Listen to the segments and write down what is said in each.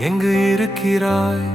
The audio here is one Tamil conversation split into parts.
இருக்கிறாய்?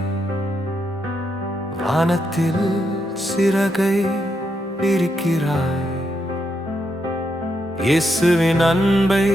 வானத்தில் சிறகை இருக்கிறாய். இயேசுவின் அன்பை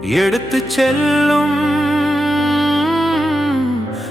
எடுத்துச் செல்லும்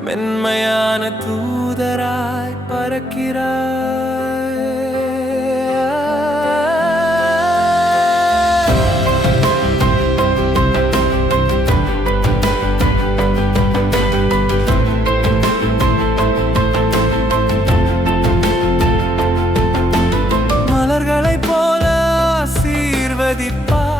மென்மையான தூதராய் பறக்கிறாய்.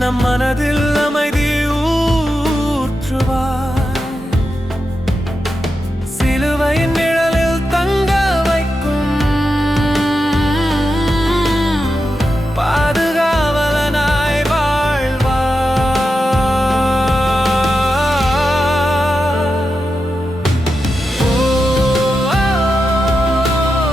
நம் மனதில் அமைதி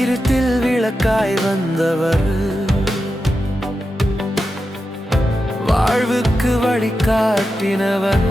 இருட்டில் விளக்காய் வந்தவர். வாழ்வுக்கு வழிகாட்டினவர்.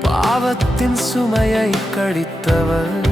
பாவத்தின் சுமையை கடித்தவர்.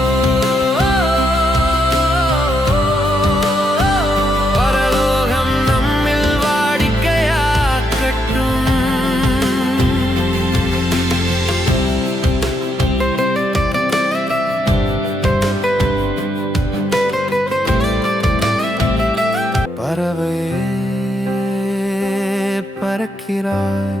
பறக்கிறாய்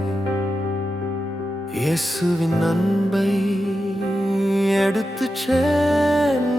இயேசுவின் அன்பை எடுத்துச் செல்கிறாய்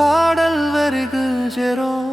பாடல் வருகிறோம்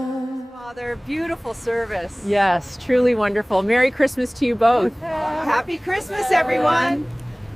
Father, beautiful service. Yes, truly wonderful. Merry Christmas to you both. Happy Christmas, everyone.